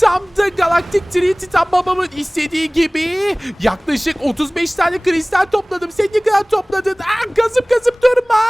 tam da Galaktik Titan babamın istediği gibi yaklaşık 35 tane kristal topladım. Sen ne kadar topladın? Ah, kazıp kazıp durma.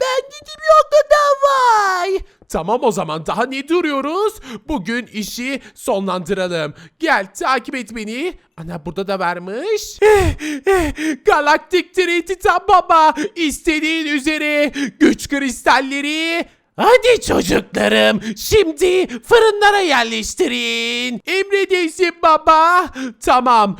Ben dedim yok kadar vay. Tamam o zaman daha ne duruyoruz? Bugün işi sonlandıralım. Gel takip et beni. Ana burada da varmış. Galaktik Titan baba istediğin üzere güç kristalleri Hadi çocuklarım, şimdi fırınlara yerleştirin. Emredersin baba. Tamam,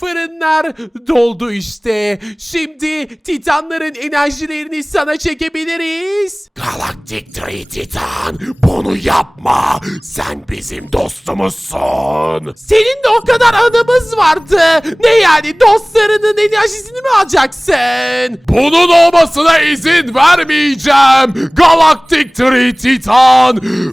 fırınlar doldu işte. Şimdi titanların enerjilerini sana çekebiliriz. Galaktik Tree Titan, bunu yapma. Sen bizim dostumuzsun. Senin de o kadar anımız vardı. Ne yani dostlarının enerjisini mi alacaksın? Bunun olmasına izin vermeyeceğim. Galaktik Tree Titan.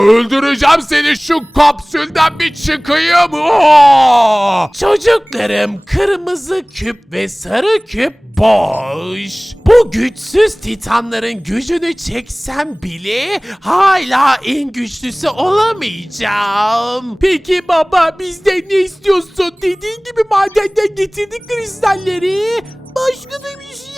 Öldüreceğim seni şu kapsülden bir çıkayım. Oh! Çocuklarım kırmızı küp ve sarı küp boş. Bu güçsüz titanların gücünü çeksem bile hala en güçlüsü olamayacağım. Peki baba bizden ne istiyorsun? Dediğin gibi madenden getirdik kristalleri. Başka da bir şey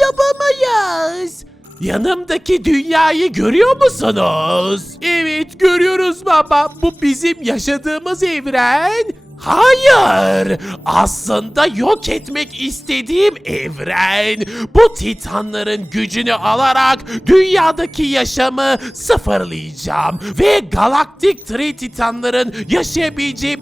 yapamayız. Yanımdaki dünyayı görüyor musunuz? Evet görüyoruz baba. Bu bizim yaşadığımız evren. Hayır! Aslında yok etmek istediğim evren. Bu titanların gücünü alarak dünyadaki yaşamı sıfırlayacağım. Ve galaktik tri titanların yaşayabileceği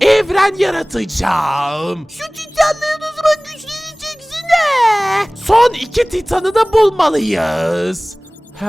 evren yaratacağım. Şu titanların Son iki titanı da bulmalıyız. He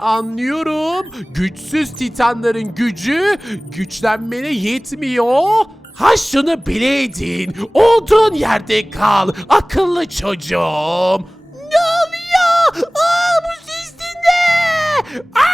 anlıyorum. Güçsüz titanların gücü güçlenmene yetmiyor. Ha şunu bileydin. Olduğun yerde kal. Akıllı çocuğum. Ne oluyor? Aa bu ses ne? Aa!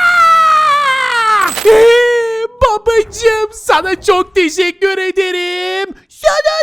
Ee, babacım sana çok teşekkür ederim. Sana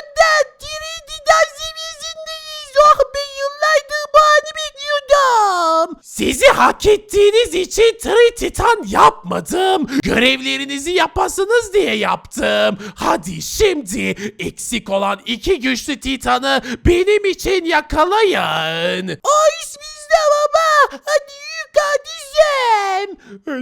Sizi hak ettiğiniz için Tri Titan yapmadım. Görevlerinizi yapasınız diye yaptım. Hadi şimdi eksik olan iki güçlü Titan'ı benim için yakalayın. O iş bizde baba. Hadi kardeşim.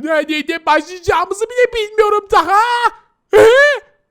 Nerede başlayacağımızı bile bilmiyorum daha. Ee,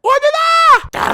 o ne la?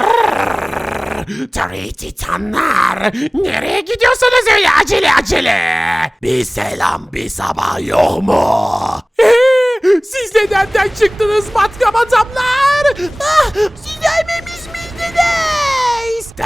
Tabii titanlar. Nereye gidiyorsunuz öyle acele acele? Bir selam bir sabah yok mu? siz de nereden çıktınız matkam adamlar? Ah, siz gelmemiş miydiniz? Ki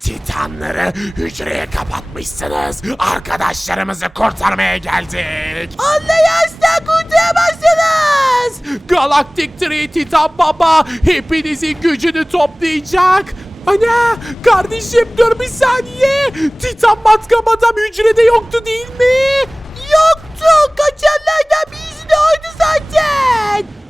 titanları hücreye kapatmışsınız. Arkadaşlarımızı kurtarmaya geldik. Onları asla kurtaramazsınız. Galaktik Tree Titan Baba hepinizin gücünü toplayacak. Ana kardeşim dur bir saniye. Titan matkam adam hücrede yoktu değil mi? Yoktu. Kaçanlardan birisi de oydu zaten.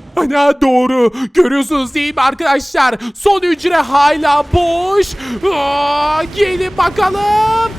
Ana doğru. Görüyorsunuz değil mi arkadaşlar? Son hücre hala boş. Aa, gelin bakalım.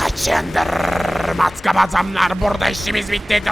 Kaçındır matkap adamlar burada işimiz bitti.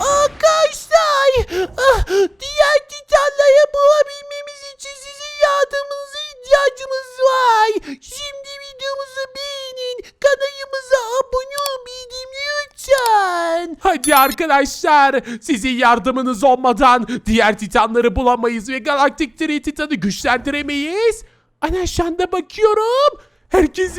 Arkadaşlar ah, diğer titanları bulabilmemiz için sizin yardımınıza ihtiyacımız var. Şimdi videomuzu beğenin, kanalımıza abone ol, bildirimleri açın. Hadi arkadaşlar sizin yardımınız olmadan diğer titanları bulamayız ve galaktik Tree titanı güçlendiremeyiz. Ana şu bakıyorum. Herkes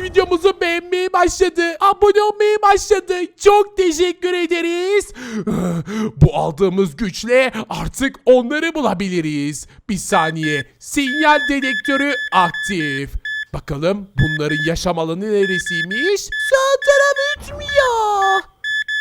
videomuzu beğenmeye başladı. Abone olmaya başladı. Çok teşekkür ederiz. Bu aldığımız güçle artık onları bulabiliriz. Bir saniye. Sinyal dedektörü aktif. Bakalım bunların yaşam alanı neresiymiş? Sağ taraf ötmüyor.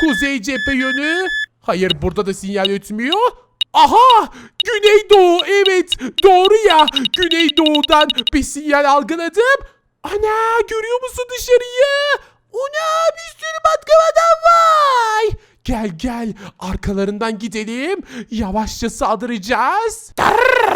Kuzey cephe yönü. Hayır burada da sinyal ötmüyor. Aha! Güneydoğu evet doğru ya. Güneydoğudan bir sinyal algıladım. Ana görüyor musun dışarıyı? Ona bir sürü matkap adam var. Gel gel arkalarından gidelim. Yavaşça saldıracağız. Darrrr,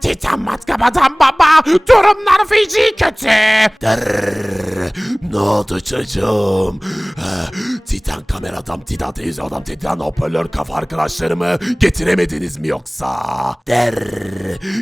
Titan matkap adam baba. Durumlar feci kötü. Darrrr, ne oldu çocuğum? Titan kamera adam, Titan televizyon adam, Titan hoparlör kafa arkadaşlarımı getiremediniz mi yoksa? Der.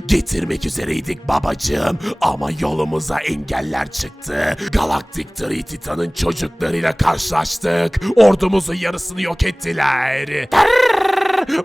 Getirmek üzereydik babacığım ama yolumuza engeller çıktı. Galaktik Tree Titan'ın çocuklarıyla karşılaştık. Ordumuzun yarısını yok ettiler. Der.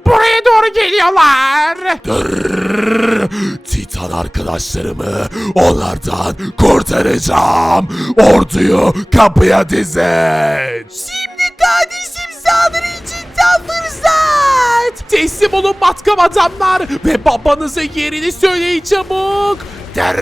Buraya doğru geliyorlar. Der. Titan arkadaşlarımı onlardan kurtaracağım. Orduyu kapıya dizin. Şimdi kardeşim saldırı için tam fırsat. Teslim olun matkap adamlar ve babanızın yerini söyleyin çabuk. Der.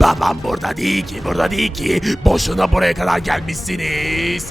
Babam burada değil ki, burada değil ki. Boşuna buraya kadar gelmişsiniz.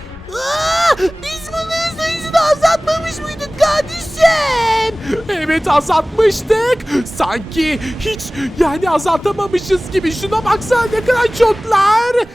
Biz bunların sayısını azaltmamış mıydık kardeşim? Evet azaltmıştık. Sanki hiç yani azaltamamışız gibi. Şuna baksana ne kadar çoklar.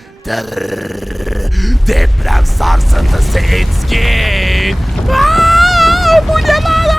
Deprem sarsıntısı etkin. Aa, bu ne lan?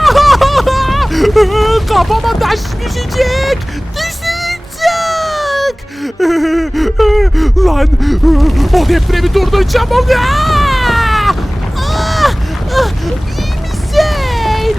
Kafama taş düşecek. Düşecek. Lan o depremi durdur çabuk. Aa! İyi misin?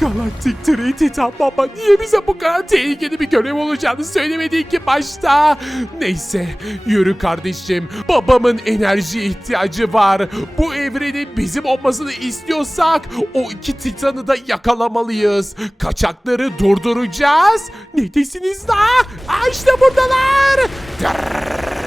Galaktik Titan baba niye bize bu kadar tehlikeli bir görev olacağını söylemedin ki başta? Neyse yürü kardeşim babamın enerji ihtiyacı var. Bu evrenin bizim olmasını istiyorsak o iki titanı da yakalamalıyız. Kaçakları durduracağız. Ne desiniz daha? Aa, işte buradalar. Dırrrr.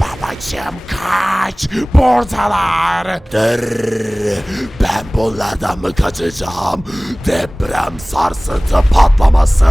Babacım kaç! Buradalar! Dır! Ben bunlardan mı kaçacağım? Deprem sarsıntı patlaması!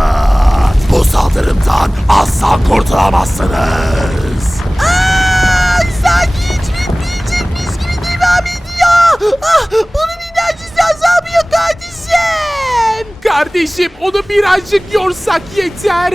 Bu saldırımdan asla kurtulamazsınız! Aa, sanki hiç bitmeyecekmiş gibi devam ediyor! Ah, bunun enerjisi azalmıyor kardeşim! Kardeşim onu birazcık yorsak yeter!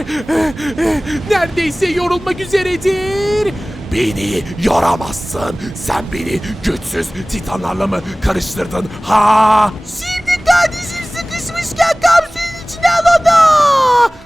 Neredeyse yorulmak üzeredir! Beni yoramazsın. Sen beni güçsüz titanlarla mı karıştırdın ha? Şimdi kardeşim sıkışmışken kapsülün içine al.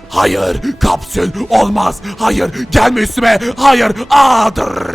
Hayır kapsül olmaz. Hayır gelme üstüme. Hayır. Mı?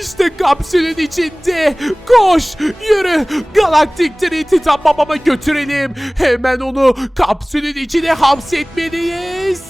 İşte kapsülün içinde. Koş, yürü. Galaktik Tree Titan babama götürelim. Hemen onu kapsülün içine hapsetmeliyiz.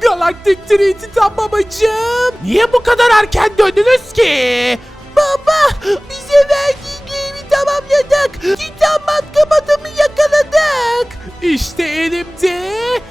Galaktik Tree Titan babacığım. Niye bu kadar erken döndünüz ki? Baba, bize verdiğin görevi tamamladık. Titan matkap adamı yakaladık. İşte elimde.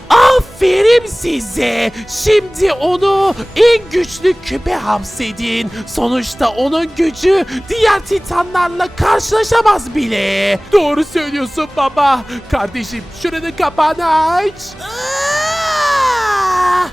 Aferin size. Şimdi onu en güçlü küpe hapsedin. Sonuçta onun gücü diğer titanlarla karşılaşamaz bile. Doğru söylüyorsun baba. Kardeşim şuranın kapağını aç.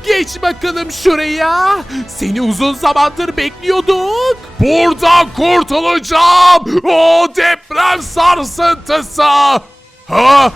Geç bakalım şuraya. Seni uzun zamandır bekliyorduk. Buradan kurtulacağım. O deprem sarsıntısı. Ha?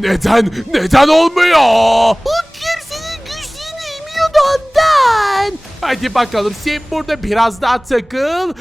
Neden? Neden olmuyor? Bu kimsenin güçlüğünü emiyordu ondan. Hadi bakalım sen burada biraz daha takıl.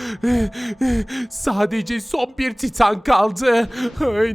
Sadece son bir titan kaldı.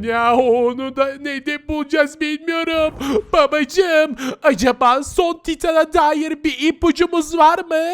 Ya onu da neyde bulacağız bilmiyorum. Babacım acaba son titana dair bir ipucumuz var mı?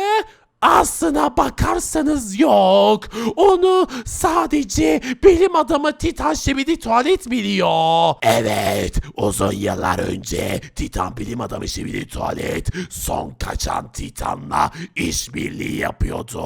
Aslına bakarsanız yok. Onu sadece bilim adamı Titan Şebidi Tuvalet biliyor. Evet, uzun yıllar önce Titan bilim adamı Şebidi Tuvalet son kaçan Titan'la işbirliği yapıyordu.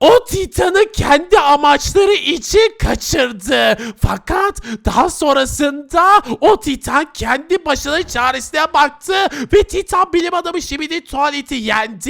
O Titan'ı kendi amaçları için kaçırdı. Fakat daha sonrasında o Titan kendi başına çaresine baktı ve Titan bilim adamı Şebidi Tuvalet'i yendi.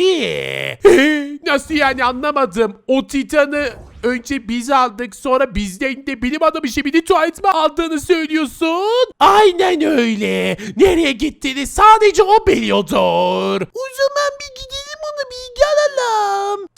Nasıl yani anlamadım. O Titan'ı önce biz aldık sonra bizden de bilim adamı Şebidi Tuvalet mi aldığını söylüyorsun? Aynen öyle. Nereye gittiğini sadece o biliyordur. O zaman bir gidelim onu alalım.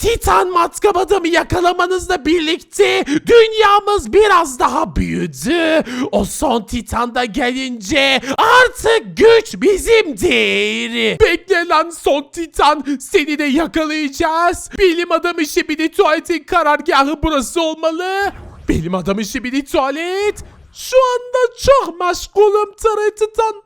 Titan matkap adamı yakalamanızla birlikte dünyamız biraz daha büyüdü. O son Titan da gelince artık güç bizimdir. Bekle lan son Titan seni de yakalayacağız. Bilim adamı Şibidi Tuvalet'in karargahı burası olmalı. Bilim adamı Şibidi Tuvalet. Şu anda çok meşgulüm Titan.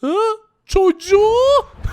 Ha? Çocuğu?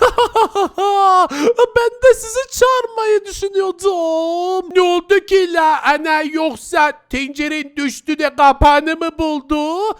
ben de sizi çağırmayı düşünüyordum. Ne oldu ki la ana yoksa tencerin düştü de kapağını mı buldu?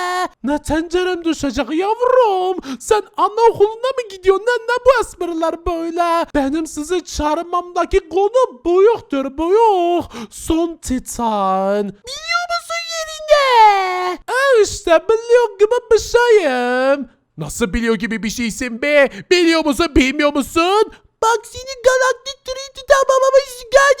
ne tencerem düşecek yavrum? Sen anaokuluna mı gidiyorsun? Ne, ne bu espriler böyle? Benim sizi çağırmamdaki konu büyüktür büyük. Son titan. Biliyor musun yerine? E işte biliyor gibi bir şeyim. Nasıl biliyor gibi bir şeysin be? Biliyor musun bilmiyor musun? Bak seni galaktik Trinity tamamama şikayet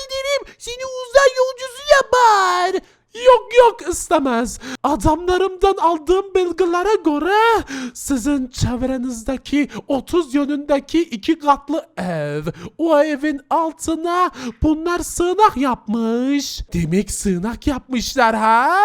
ederim. Seni uzay yolcusu yapar. Yok yok istemez. Adamlarımdan aldığım bilgilere göre sizin çevrenizdeki 30 yönündeki iki katlı ev. O evin altına bunlar sığınak yapmış. Demek sığınak yapmışlar ha?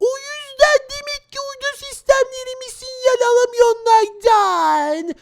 O yüzden demek ki uydu sistemlerimi sinyal alamıyor onlardan.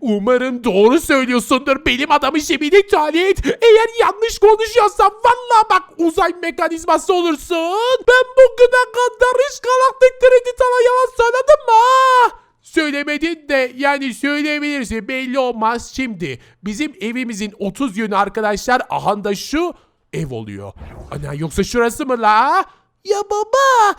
Umarım doğru söylüyorsundur benim adamı şebine talit. Eğer yanlış konuşuyorsam valla bak uzay mekanizması olursun. Ben bugüne kadar hiç galaktik Trinitala yalan söyledim mi? Söylemedin de yani söyleyebilirsin belli olmaz şimdi. Bizim evimizin 30 yönü arkadaşlar aha da şu ev oluyor. Ana yoksa şurası mı la? Ya baba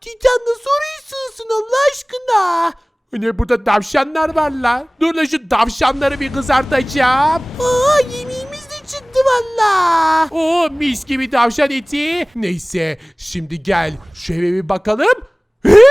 Titan nasıl oraya sığsın Allah aşkına? Ne burada tavşanlar var la. Dur la şu tavşanları bir kızartacağım. Aa yemeğimiz de çıktı valla. Oo mis gibi tavşan eti. Neyse şimdi gel şu eve bir bakalım. He?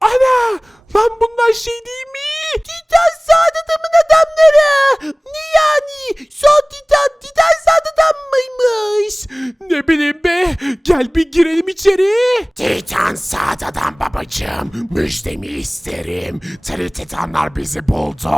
Ana lan bunlar şey değil mi? Titan Sadıdam'ın adamları. Ne yani? Son Titan Titan Sadıdam mıymış? Ne bileyim be. Gel bir girelim içeri. Titan Sağda'dan babacığım müjdemi isterim. Trititanlar bizi buldu.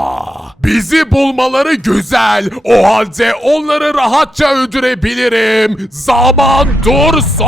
Bizi bulmaları güzel. O halde onları rahatça öldürebilirim. Zaman dursun.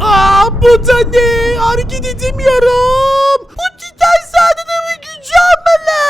Aa bu da ne? Hareket edemiyorum. Bu Titan Sadı'nın gücü olmalı.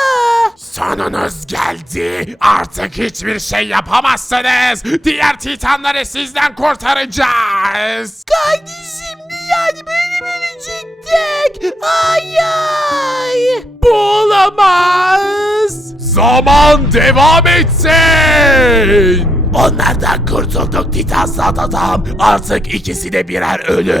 Sonunuz geldi. Artık hiçbir şey yapamazsınız. Diğer Titanları sizden kurtaracağız. Kardeşim yani böyle mi ölecektik? Ay ay. Bu olamaz. Zaman devam etsin. Onlardan kurtulduk Titan Sağda'dan. Artık ikisi de birer ölü.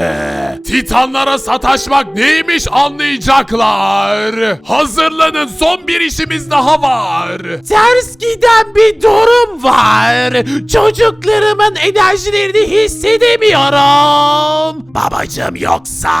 Titanlara sataşmak neymiş anlayacaklar. Hazırlanın son bir işimiz daha var. Ters giden bir durum var. Çocuklarımın enerjilerini hissedemiyorum. Babacığım yoksa...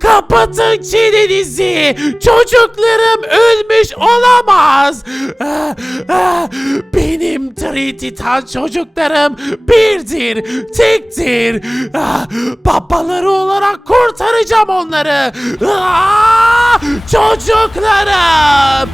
Kapatın çenenizi. Çocuklarım ölmüş olamaz. Benim Trititan çocuklarım birdir, tektir. Babaları olarak kurtaracağım onları. Çocuklarım.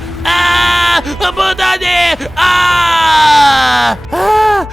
Bu da ne? Ah, ah,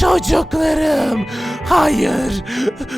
Çocuklarım. Hayır.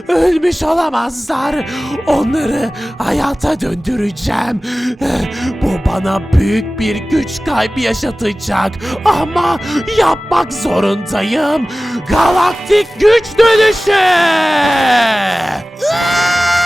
Ölmüş olamazlar. Onları hayata döndüreceğim. Bu bana büyük bir güç kaybı yaşatacak. Ama yapmak zorundayım. Galaktik güç dönüşü. Aa!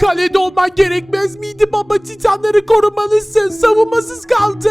Kalede olman gerekmez miydi baba? Titanları korumalısın. Savunmasız kaldı.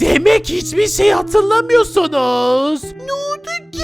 Demek hiçbir şey hatırlamıyorsunuz. Ne oldu ki?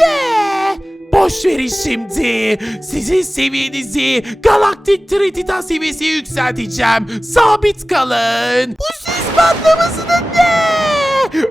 Boş verin şimdi. Sizin seviyenizi Galaktik Trititan seviyesi yükselteceğim. Sabit kalın. Bu sis patlaması ne?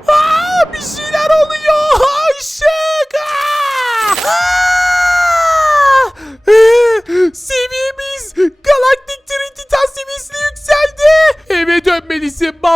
Aa, bir şeyler oluyor. Işık.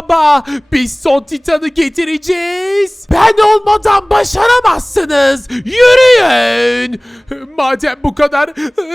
Baba. Biz son Titan'ı getireceğiz. Ben olmadan başaramazsınız. Yürüyün. Madem bu kadar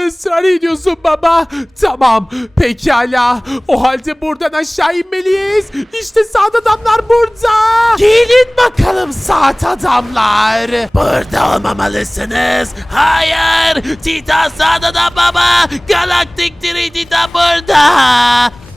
ısrar ediyorsun baba. Tamam pekala. O halde buradan aşağı inmeliyiz. İşte saat adamlar burada. Gelin bakalım saat adamlar. Burada olmamalısınız. Hayır. Titan Sağda'dan baba. Galaktik Trititan burada.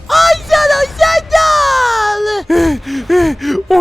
Ay sen de al.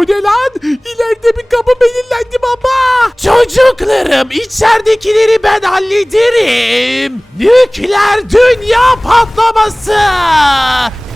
O ne lan? İleride bir kapı belirlendi baba. Çocuklarım içeridekileri ben hallederim. Nükleer dünya patlaması.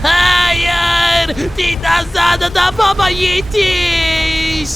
Hayır. Titan sağda baba yetiş.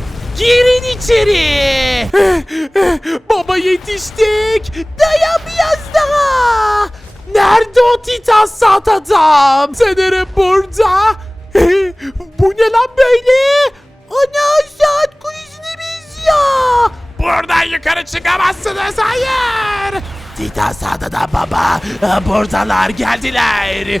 Girin içeri. baba yetiştik. Dayan biraz daha. Nerede o Titansat adam? Sanırım burada. Bu ne lan böyle? Ana saat kulesine benziyor. Buradan yukarı çıkamazsınız. Hayır. Titan sağda baba. Buradalar geldiler.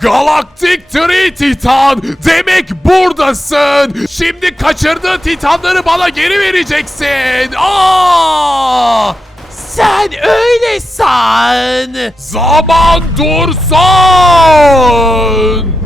Galaktik Tree Titan. Demek buradasın. Şimdi kaçırdığın Titanları bana geri vereceksin. Aa! Sen öyle san. Zaman dursun.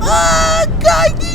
Aa kardeşim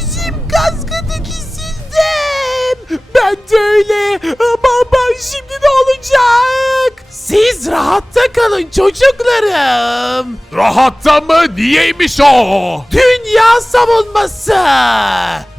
kesildim. Ben de öyle. Baba şimdi ne olacak? Siz rahatta kalın çocuklarım. Rahatta mı? Niyeymiş o? Dünya savunması.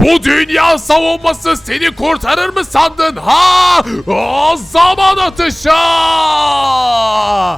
Bu dünya savunması seni kurtarır mı sandın ha? Aa, zaman atışı!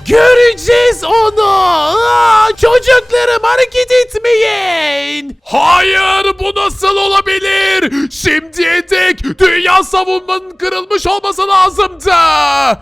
Göreceğiz onu. Aa, çocuklarım hareket etmeyin. Hayır bu nasıl olabilir? Şimdiye dek dünya savunmanın kırılmış olması lazımdı.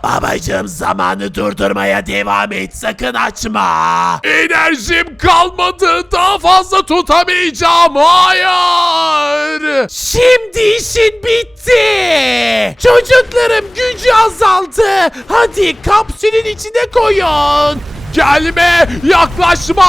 Babacım zamanı durdurmaya devam et sakın açma. Enerjim kalmadı. Daha fazla tutamayacağım. Hayır. Şimdi işin bitti. Çocuklarım gücü azaldı. Hadi kapsülün içine koyun. Gelme, yaklaşma.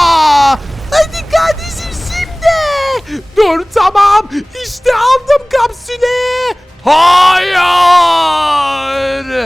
Hadi kardeşim şimdi. Dur tamam. İşte aldım kapsülü. Hayır.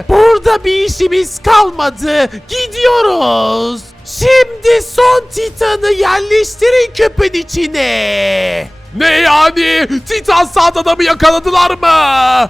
Burada bir işimiz kalmadı. Gidiyoruz. Şimdi son titanı yerleştirin küpün içine. Ne yani? Titan sağ adamı yakaladılar mı?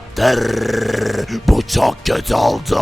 bu çok kötü oldu.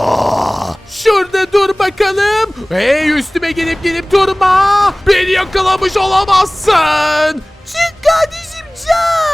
Şurada dur bakalım. Hey üstüme gelip gelip durma. Beni yakalamış olamazsın. Çık kardeşim çık.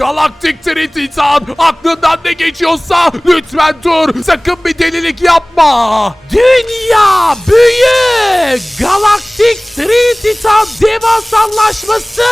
Galaktik Tree Titan aklından ne geçiyorsa lütfen dur. Sakın bir delilik yapma. Dünya büyük. Galaktik Tree Titan devasallaşması.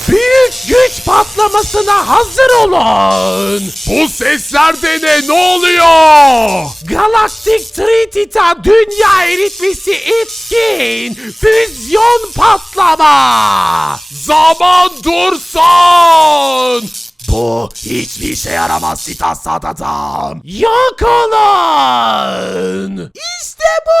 Büyük güç patlamasına hazır olun. Bu sesler de ne? Ne oluyor? Galaktik Tree Titan dünya eritmesi etkin. Füzyon patlama. Zaman dursun. on! Bu hiçbir işe yaramaz Titan adam. Yok olun. İşte bu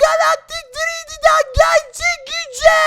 galaktik 3D'den gerçek güce.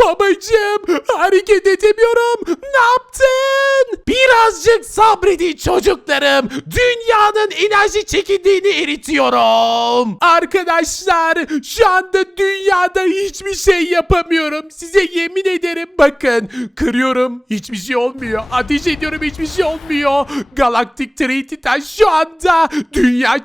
Babacığım hareket edemiyorum. Ne yaptın? Birazcık sabredin çocuklarım. Dünyanın enerji çekirdeğini eritiyorum. Arkadaşlar şu anda dünyada hiçbir şey yapamıyorum. Size yemin ederim bakın. Kırıyorum hiçbir şey olmuyor. Ateş ediyorum hiçbir şey olmuyor. Galaktik Titan şu anda dünya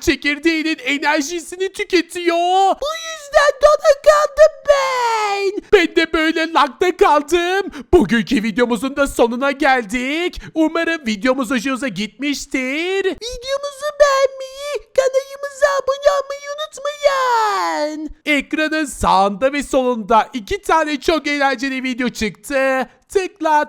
çekirdeğinin enerjisini tüketiyor. Bu yüzden dona kaldım ben. Ben de böyle lagda kaldım. Bugünkü videomuzun da sonuna geldik. Umarım videomuz hoşunuza gitmiştir. Videomuzu beğenmeyi, kanalımıza abone olmayı unutmayın. Ekranın sağında ve solunda iki tane çok eğlenceli video çıktı. Tıkla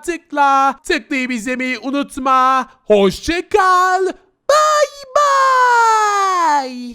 tıkla. Tıklayıp izlemeyi unutma. Hoşçakal. Bye bye.